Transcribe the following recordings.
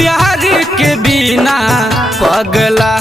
प्यार के बिना पगला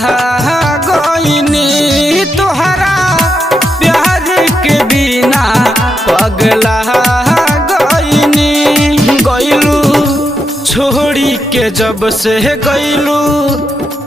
गईनी तोहरा। प्यार के बिना पगला गईनी गईलू छोड़ी के जब से गईलू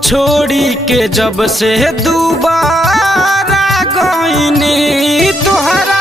छोड़ी के जब से दुबारा गईनी तोहरा।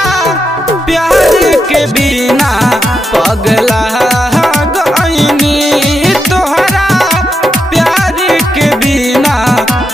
प्यार के बिना पगला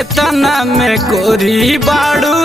केतना में कोरी बाड़ू,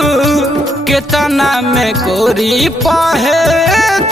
केतना में कोरी पहे।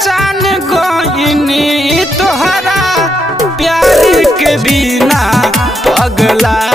चान गईनी तोहरा प्यार के बिना पगला।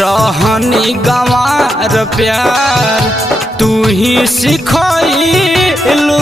रहनी गंवार प्यार, तू ही सिखलू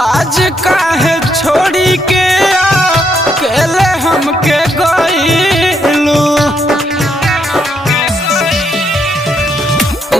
आज काहे छोड़ी के अकेले हमके गईलू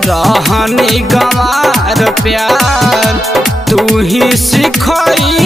रहनी गंवार प्यार, तू ही सिखलू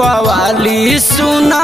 बवाली सुना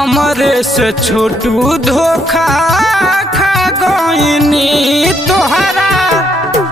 अमरेश छोटू धोखा खा गईनी तोहरा।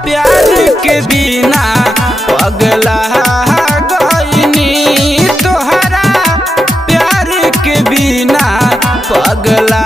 प्यार के बिना पगला गईनी तोहरा। प्यार के बिना पगला